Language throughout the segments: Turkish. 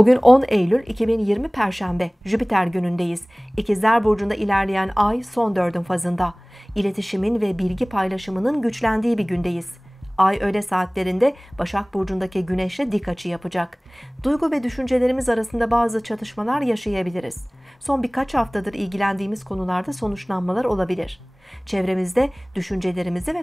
Bugün 10 Eylül 2020 Perşembe, Jüpiter günündeyiz. İkizler Burcu'nda ilerleyen ay son dördün fazında. İletişimin ve bilgi paylaşımının güçlendiği bir gündeyiz. Ay öğle saatlerinde Başak Burcu'ndaki güneşle dik açı yapacak. Duygu ve düşüncelerimiz arasında bazı çatışmalar yaşayabiliriz. Son birkaç haftadır ilgilendiğimiz konularda sonuçlanmalar olabilir. Çevremizde düşüncelerimizi ve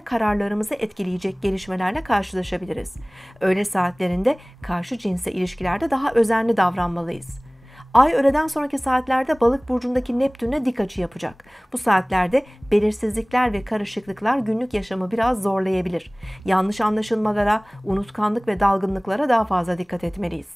kararlarımızı etkileyecek gelişmelerle karşılaşabiliriz. Öğle saatlerinde karşı cinse ilişkilerde daha özenli davranmalıyız. Ay öğleden sonraki saatlerde balık burcundaki Neptün'e dik açı yapacak. Bu saatlerde belirsizlikler ve karışıklıklar günlük yaşamı biraz zorlayabilir. Yanlış anlaşılmalara, unutkanlık ve dalgınlıklara daha fazla dikkat etmeliyiz.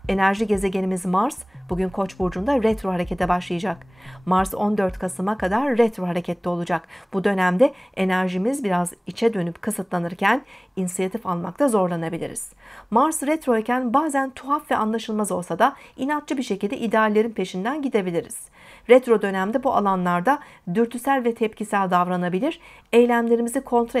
Enerji gezegenimiz Mars bugün Koç burcunda retro harekete başlayacak. Mars 14 Kasım'a kadar retro harekette olacak. Bu dönemde enerjimiz biraz içe dönüp kısıtlanırken inisiyatif almakta zorlanabiliriz. Mars retro iken bazen tuhaf ve anlaşılmaz olsa da inatçı bir şekilde ideallerin peşinden gidebiliriz. Retro dönemde bu alanlarda dürtüsel ve tepkisel davranabilir, eylemlerimizi kontrol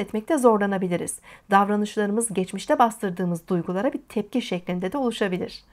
etmekte zorlanabiliriz. Davranışlarımız geçmişte bastırdığımız duygulara bir tepki şeklinde de oluşabilir.